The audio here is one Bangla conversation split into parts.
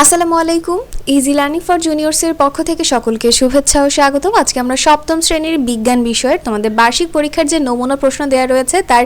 আসসালামু আলাইকুম। ইজি লার্নিং ফর জুনিয়র্সের পক্ষ থেকে সকলকে শুভেচ্ছা ও স্বাগতম। আজকে আমরা সপ্তম শ্রেণির বিজ্ঞান বিষয়ের তোমাদের বার্ষিক পরীক্ষার যে নমুনা প্রশ্ন দেওয়া রয়েছে, তার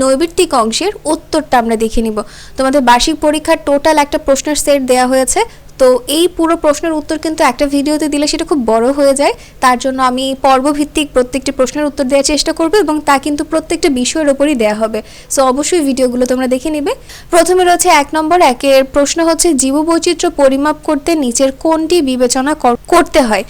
নৈবিত্তিক অংশের উত্তরটা আমরা দেখে নিব। তোমাদের বার্ষিক পরীক্ষার টোটাল একটা প্রশ্নের সেট দেওয়া হয়েছে। তো এই পুরো প্রশ্নের উত্তর কিন্তু একটা ভিডিওতে দিলে সেটা খুব বড় হয়ে যায়। তার জন্য আমি পর্বভিত্তিক প্রত্যেকটি প্রশ্নের উত্তর দেওয়ার চেষ্টা করব এবং তা কিন্তু প্রত্যেকটা বিষয়ের ওপরই দেওয়া হবে। সো অবশ্যই ভিডিওগুলো তোমরা দেখে নিবে। প্রথমে রয়েছে এক নম্বর, একের প্রশ্ন হচ্ছে, জীববৈচিত্র্য পরিমাপ করতে নিচের কোনটি বিবেচনা কর- করতে হয়?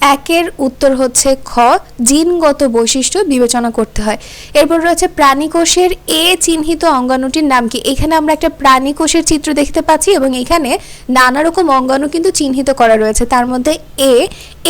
একের উত্তর হচ্ছে, খ, জিনগত বৈশিষ্ট্য বিবেচনা করতে হয়। এরপর রয়েছে, প্রাণীকোষের এ চিহ্নিত অঙ্গাণুটির নাম কি? এখানে আমরা একটা প্রাণীকোষের চিত্র দেখতে পাচ্ছি এবং এখানে নানা রকম অঙ্গাণু কিন্তু চিহ্নিত করা রয়েছে। তার মধ্যে এ,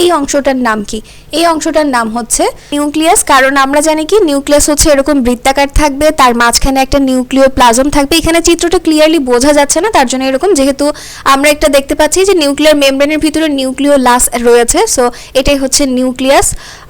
এই অংশটার নাম কি? এই অংশটার নাম হচ্ছে নিউক্লিয়াস। কারণ আমরা জানি কি, নিউক্লিয়াস হচ্ছে এরকম বৃত্তাকার থাকবে, তার মাঝখানে একটা নিউক্লিয় প্লাজম থাকবে। এখানে চিত্রটা ক্লিয়ারলি বোঝা যাচ্ছে না, তার জন্য এরকম। যেহেতু আমরা একটা দেখতে পাচ্ছি যে নিউক্লিয়ার মেমব্রেনের ভিতরে নিউক্লিয় লাস রয়েছে, সো এটাই হচ্ছে নিউক্লিয়াস।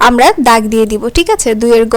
আমরা দাগ দিয়ে দিব, ঠিক আছে? দুইয়ের গ।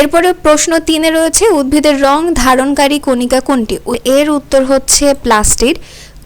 এরপরে প্রশ্ন তিনে রয়েছে, উদ্ভিদের রং ধারণকারী কণিকা কোনটি? এর উত্তর হচ্ছে প্লাস্টিড।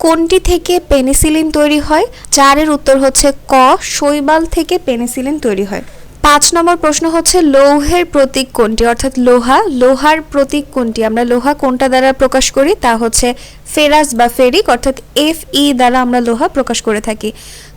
কোনটি থেকে পেনিসিলিন তৈরি হয়? চারের উত্তর হচ্ছে ক, শৈবাল থেকে পেনিসিলিন তৈরি হয়। পাঁচ নম্বর প্রশ্ন হচ্ছে লৌহের প্রতীক কোনটি? অর্থাৎ লোহা। লোহার প্রতীক কোনটি? আমরা লোহা কোনটা দ্বারা প্রকাশ করি? তা হচ্ছে ফেরাস বা ফেরিক, অর্থাৎ এফ ই দ্বারা আমরা লোহা প্রকাশ করে থাকি।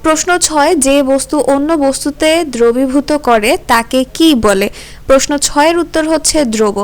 প্রশ্ন ছয়, যে বস্তু অন্য বস্তুতে দ্রবীভূত করে তাকে কি বলে? প্রশ্ন ছয়ের উত্তর হচ্ছে দ্রব।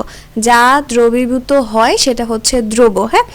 যা দ্রবীভূত হয় সেটা হচ্ছে দ্রব হ্যাঁ?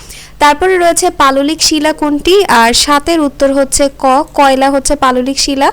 তারপরে রয়েছে পাললিক শিলা কোনটি? আর সাতের উত্তর হচ্ছে ক, কয়লা হচ্ছে পাললিক শিলা।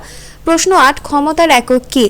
প্রশ্ন আট, ক্ষমতার একক কি?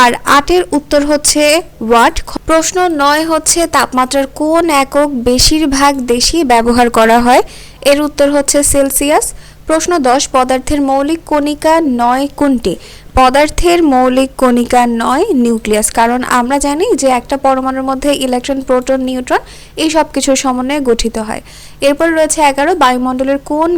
আর আটের উত্তর হচ্ছে ওয়াট। প্রশ্ন নয় হচ্ছে তাপমাত্রার কোন একক বেশিরভাগ দেশেই ব্যবহার করা হয়? এর উত্তর হচ্ছে সেলসিয়াস। প্রশ্ন দশ, পদার্থের মৌলিক কণিকা নয় কোনটি? পদার্থের মৌলিক কণিকা নয় নিউক্লিয়াস, কারণ আমরা জানি যে একটা পরমাণুর মধ্যে ইলেকট্রন, প্রোটন, নিউট্রন এই সব কিছুর সমন্বয়ে গঠিত হয়। এরপর রয়েছে এগারো, বায়ুমণ্ডলের কোন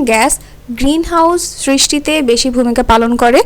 গ্যাস গ্রিন হাউস সৃষ্টিতে বেশি ভূমিকা পালন করে?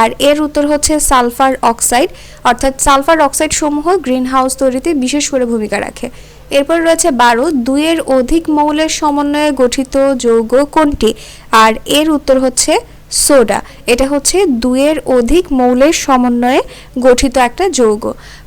আর এর উত্তর হচ্ছে সালফার অক্সাইড, অর্থাৎ সালফার অক্সাইড সমূহ গ্রিন হাউস তৈরিতে বিশেষ করে ভূমিকা রাখে। এরপর রয়েছে বারো, দুইয়ের অধিক মৌলের সমন্বয়ে গঠিত যৌগ কোনটি? আর এর উত্তর হচ্ছে সোডা। এটা হচ্ছে দুইয়ের অধিক মৌলের সমন্বয়ে গঠিত একটা যৌগ।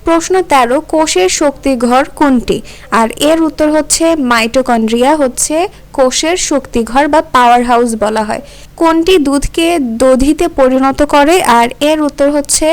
প্রশ্ন তেরো, কোষের শক্তিঘর কোনটি? আর এর উত্তর হচ্ছে মাইটোকন্ড্রিয়া, হচ্ছে কোষের শক্তিঘর বা পাওয়ার হাউস বলা হয়। কোনটি দুধকে দধিতে পরিণত করে? আর এর উত্তর হচ্ছে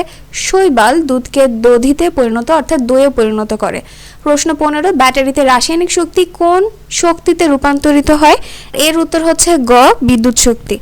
শৈবাল দুধকে দধিতে পরিণত, অর্থাৎ দইয়ে পরিণত করে। প্রশ্ন পনেরো ব্যাটারিতে রাসায়নিক শক্তি কোন শক্তিতে রূপান্তরিত হয়। এর উত্তর হচ্ছে গ, বিদ্যুৎ শক্তি।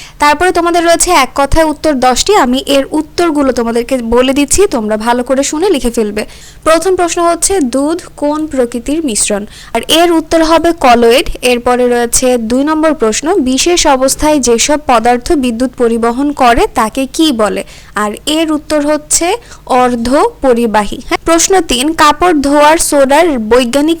তারপরে তোমাদের রয়েছে এক কথায় উত্তর দশটি। আমি এর উত্তরগুলো তোমাদেরকে বলে দিচ্ছি, তোমরা ভালো করে শুনে লিখে ফেলবে। প্রথম প্রশ্ন হচ্ছে, দুধ কোন প্রকৃতির মিশ্রণ? আর এর উত্তর হবে কলয়েড। এরপরে রয়েছে দুই নম্বর প্রশ্ন, বিশেষ অবস্থায় যেসব পদার্থ বিদ্যুৎ পরিবহন করে তাকে কি বলে? আর এর উত্তর হচ্ছে অর্ধ পরিবাহী। হ্যাঁ প্রশ্ন তিন, কাপড় ধোয়ার সোডার বৈজ্ঞানিক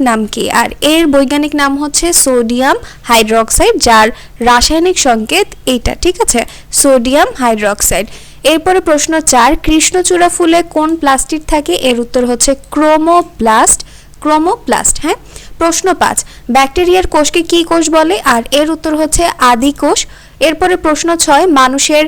নাম কি? আর এর বৈজ্ঞানিক নাম হচ্ছে সোডিয়াম হাইড্রোক্সাইড, যার রাসায়নিক সংকেত এইটা, ঠিক আছে? Sodium hydroxide. এরপরে প্রশ্ন চার, কৃষ্ণচূড়া ফুলে কোন প্লাস্টিক থাকে? এর উত্তর হচ্ছে ক্রোমোপ্লাস্ট ক্রোমোপ্লাস্ট হ্যাঁ? প্রশ্ন পাঁচ, ব্যাকটেরিয়ার কোষকে কি কোষ বলে? আর এর উত্তর হচ্ছে আদি কোষ। এরপরে প্রশ্ন ছয়, মানুষের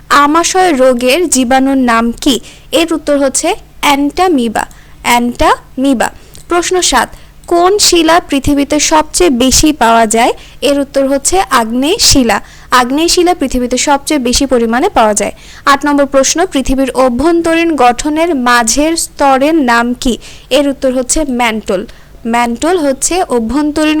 আমাশয় রোগের জীবাণুর নাম কি? এর উত্তর হচ্ছে অ্যান্টামিবা অ্যান্টামিবা। প্রশ্ন সাত কোন শিলা পৃথিবীতে সবচেয়ে বেশি পাওয়া যায়? এর উত্তর হচ্ছে আগ্নেয় শিলা। আগ্নেয় শিলা পৃথিবীতে সবচেয়ে বেশি পরিমাণে পাওয়া যায়। আট নম্বর প্রশ্ন, পৃথিবীর অভ্যন্তরীণ গঠনের মাঝের স্তরের নাম কি? এর উত্তর হচ্ছে ম্যান্টল। ম্যান্টল হচ্ছে অভ্যন্তরীণ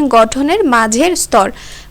গঠনের মাঝের স্তর।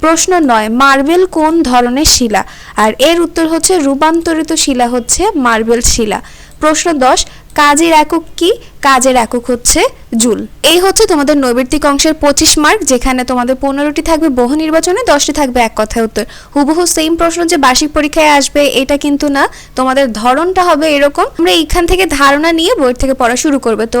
প্রশ্ন নয়, মার্বেল কোন ধরনের শিলা? আর এর উত্তর হচ্ছে রূপান্তরিত শিলা হচ্ছে মার্বেল শিলা। প্রশ্ন দশ, কাজের একক কি? কাজের একক হচ্ছে জুল। এই হচ্ছে তোমাদের নৈবৃত্তিক অংশের পঁচিশ মার্ক যেখানে তোমাদের পনেরোটি থাকবে বহু নির্বাচনে, দশটি থাকবে এক কথায় উত্তর। হুবহু সেম প্রশ্ন যে বার্ষিক পরীক্ষায় আসবে, এটা কিন্তু না। তোমাদের ধরনটা হবে এরকম। আমরা এইখান থেকে ধারণা নিয়ে বই থেকে পড়া শুরু করবে। তো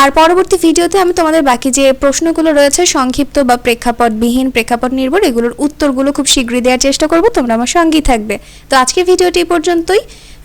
আর পরবর্তী ভিডিওতে আমি তোমাদের বাকি যে প্রশ্নগুলো রয়েছে, সংক্ষিপ্ত বা প্রেক্ষাপটবিহীন, প্রেক্ষাপট নির্ভর, এগুলোর উত্তরগুলো খুব শীঘ্রই দেওয়ার চেষ্টা করব। তোমরা আমার সঙ্গেই থাকবে। তো আজকে ভিডিওটি পর্যন্তই।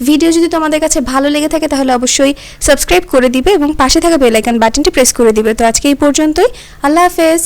ভিডিও যদি তোমাদের কাছে ভালো লেগে থাকে, তাহলে অবশ্যই সাবস্ক্রাইব করে দিবে এবং পাশে থাকা বেল আইকন বাটনটি প্রেস করে দিবে। তো আজকে এই পর্যন্তই। আল্লাহ হাফেজ।